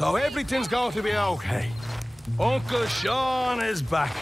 So everything's going to be okay. Uncle Sean is back.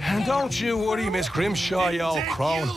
And don't you worry, Miss Grimshaw, you old crone.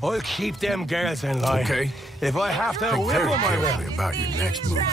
I'll keep them girls in line. Okay. If I have to Think whip very them, I will. carefully about your next move.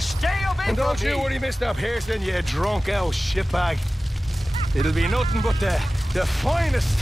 Stay away And don't you me. worry, Mr. Pearson, you drunk old shitbag. It'll be nothing but the, the finest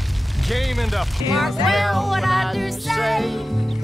game in the... Mark well what I do say.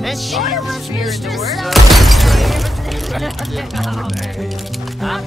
And she was mistress of I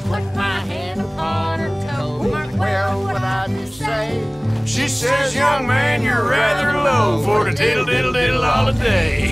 put my hand upon her toe. Mark well what I do say. She says, young man, you're rather low for the diddle diddle diddle holiday.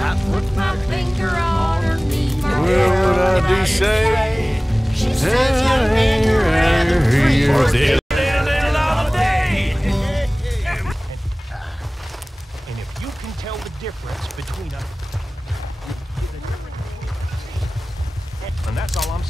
I put my finger on her knee. Mark Well, what I do say, She says,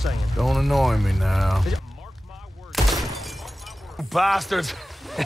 saying. Don't annoy me now. Mark my words. Mark my words. Bastards.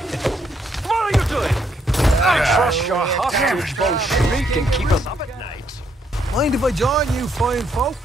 what are you doing? I trust your hostage, shriek and keep us up at night. Mind if I join you fine folks?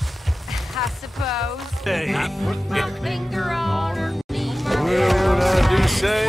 I suppose. Hey, Put my finger on her knee. Mark well, what I do say,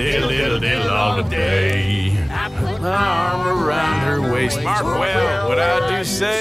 free for for diddle diddle diddle holiday. I put My arm around her waist, mark well what I do say.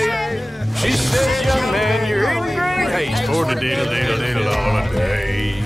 She says, young man, you're in great haste for the diddle diddle diddle holiday.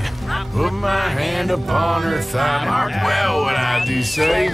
Put my hand upon her thigh, mark well what I do say.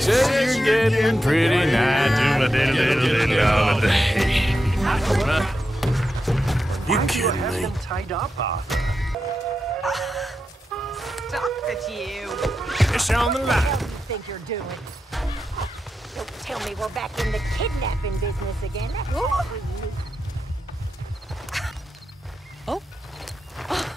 Says you're getting pretty nigh to my diddle diddle diddle holiday. You You kidding me? them tied up, Arthur. Stop it, you. It's on the line. What do you think you're doing? Don't tell me we're back in the kidnapping business again. That's what we need.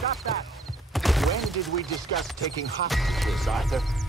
Stop that! When did we discuss taking hostages, Arthur?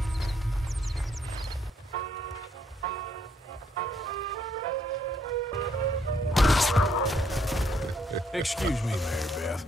Excuse me, Mary Beth.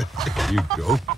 you go.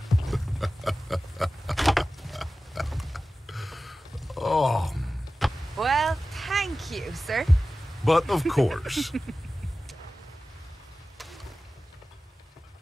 oh, Well, thank you, sir. but of course.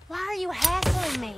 Why are you hassling me?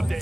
Holiday.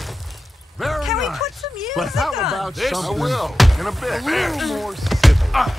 Very Can we put some music But how on? about This something I will, in a bit. a little more civil? Ah,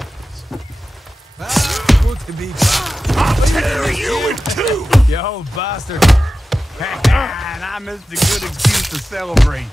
good to be back. I'll tear you in two. You old bastard. and I missed a good excuse to celebrate.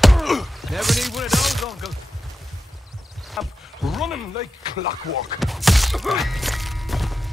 Never need one of those, Uncle. I'm running like clockwork.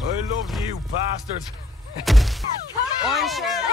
I love you, bastards. I'm sure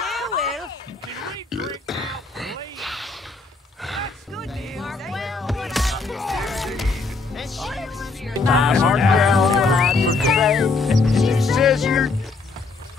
deserve. Mark well what I She says you're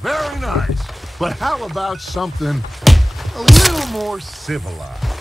Very nice. But how about something a little more civilized?